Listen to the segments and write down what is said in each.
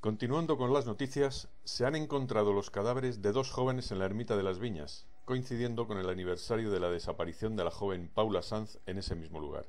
Continuando con las noticias, se han encontrado los cadáveres de dos jóvenes en la ermita de las Viñas, coincidiendo con el aniversario de la desaparición de la joven Paula Sanz en ese mismo lugar.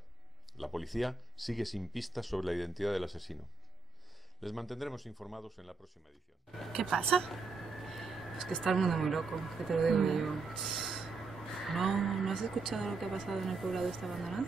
La policía sigue sin pistas sobre la identidad del asesino. Les mantendremos informados en la próxima edición. ¿Qué pasa? Es que está el mundo muy loco, que te lo digo yo. ¿No, ¿No has escuchado lo que ha pasado en el poblado este abandonado?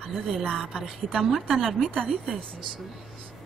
A lo de la parejita muerta en la ermita, dices. Eso es.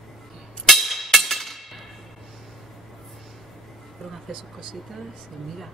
Fueron a hacer sus cositas y mira.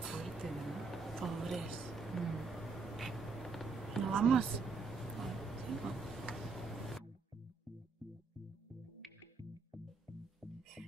Fuerte, ¿no? Pobres. Mm. ¿No vamos?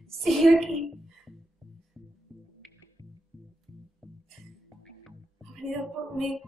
Sigue aquí. Ha venido por mí.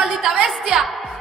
Maldita bestia!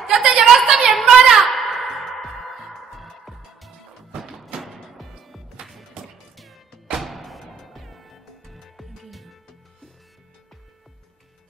¡Ya te llevaste a mi hermana!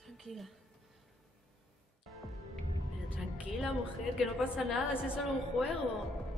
Tranquila. Tranquila, mujer, que no pasa nada, si es solo un juego.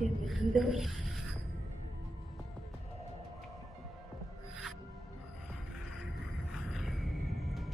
Bienvenidos.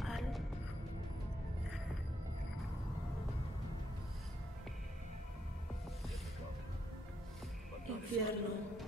al infierno.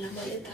Y la maleta.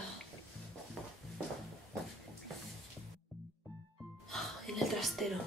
En el trastero.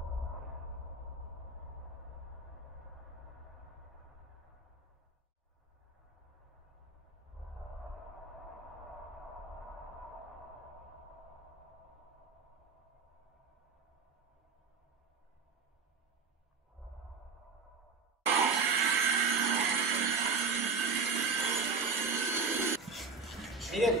Miguel,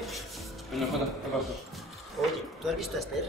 Bueno, Jota, ¿qué pasó? oye, ¿tú has visto a Esther?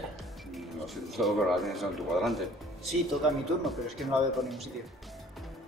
Lo siento, pero la tienes en tu cuadrante. Sí, toca mi turno, pero es que no la veo por ningún sitio.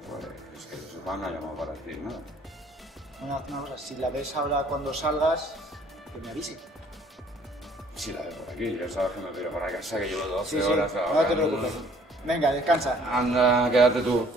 Pues es que se van a llamar para decir nada. Bueno, haz una cosa, si la ves ahora cuando salgas, que me avise. Sí, la veo por aquí. Ya sabes que me pido para casa, que llevo 12 Sí, sí, horas no te preocupes. Venga, descansa. Anda, quédate tú.